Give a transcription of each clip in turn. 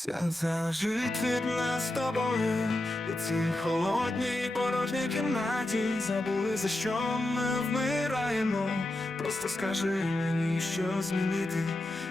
Все залежить від нас з тобою У цій холодній і порожній кімнаті. Забули за що ми вмираємо. Просто скажи мені, що змінити.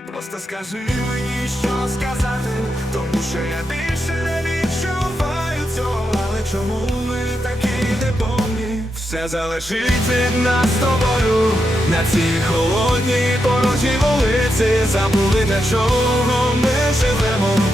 Просто скажи мені, що сказати. Тому що я більше не відчуваю цього. Але чому ми такі неповні? Все залежить від нас з тобою. На цій холодній порожній вулиці Забули для чого ми живемо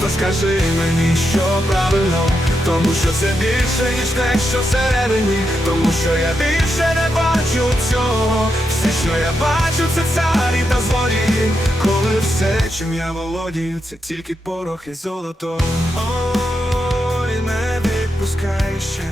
Просто скажи мені, що правильно. Тому що це більше, ніж те, що всередині. Тому що я більше не бачу цього. Все, що я бачу, це царі та злодії. Коли все, чим я володію, це тільки порох і золото. Ой, не відпускай ще.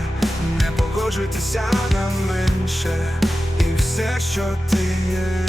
Не погоджуйтеся на менше. І все, що ти є.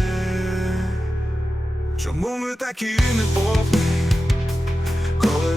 Чому ми такі неповні? Коли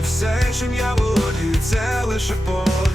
все, чим я володію, це лише порох,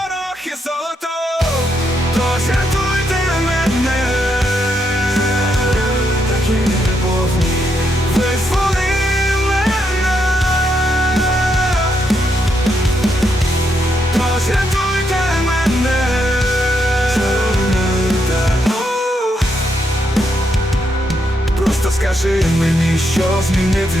скажи мені, що змінити.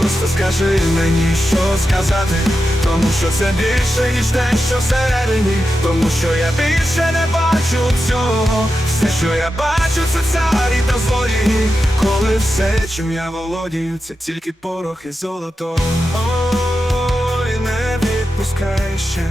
Просто скажи мені, що сказати. Тому що це більше, ніж те, що всередині. Тому що я більше не бачу цього. Все, що я бачу, це царі та злодії. Коли все, чим я володію, це тільки порох і золото. Ой, не відпускай ще.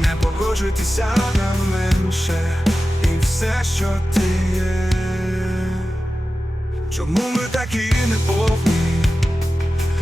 Не погоджуйтеся на менше. І все, що ти Чому ми такі неповні?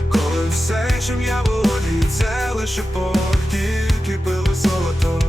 Коли все, чим я володію, це лише тільки пили золото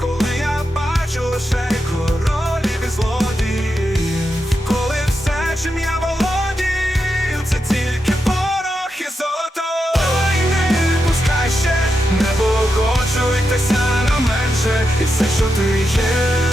Коли я бачу лише королів і злодіїв Коли все, чим я володію, це тільки порох і золото Ой, не пускай ще, не погоджуйтеся на менше І все, що ти є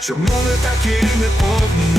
Чому ми такі неповні?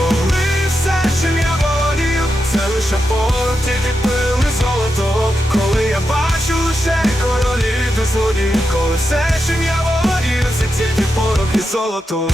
Коли все, чим я володів, це лише порті відпили пили золото Коли я бачу лише королів і злодів, Коли все, чим я володів, це тільки порох і золото